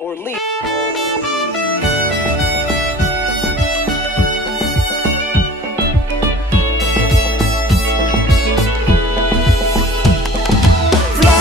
or leave. Flaco,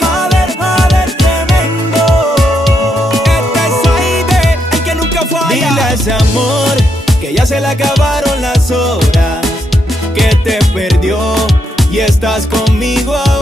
a ver, a ver, tremendo. Este ese amor que ya se le acabaron las horas, que te perdió y estás conmigo ahora.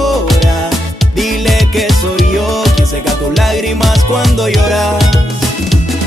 Que soy yo quien seca tus lágrimas cuando lloras.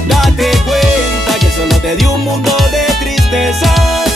Date cuenta que solo te di un mundo de tristezas.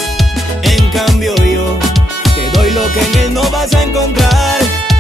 En cambio yo te doy lo que en él no vas a encontrar.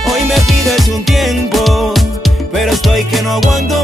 Hoy me pides un tiempo, pero estoy que no aguanto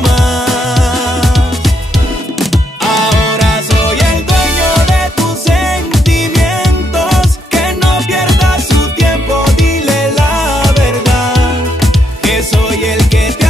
soy el que te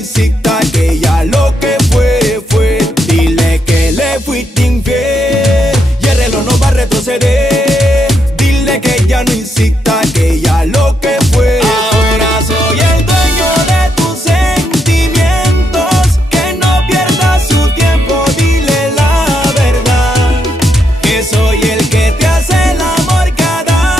insista, que ya lo que fue, fue. Dile que le fuiste infiel Y el reloj no va a retroceder. Dile que ya no insista,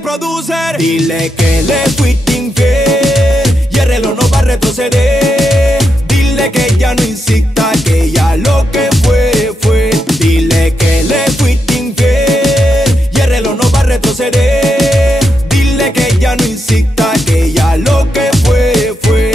producer. Dile que le fuiste infiel Y el reloj no va a retroceder. Dile que ya no insista Que ya lo que fue, fue. Dile que le fuiste infiel Y el reloj no va a retroceder. Dile que ya no insista Que ya lo que fue, fue.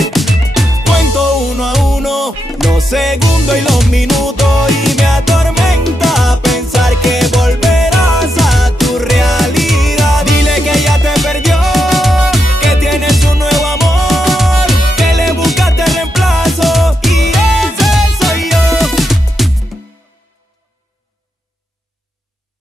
Cuento uno a uno los segundos y los minutos y me ato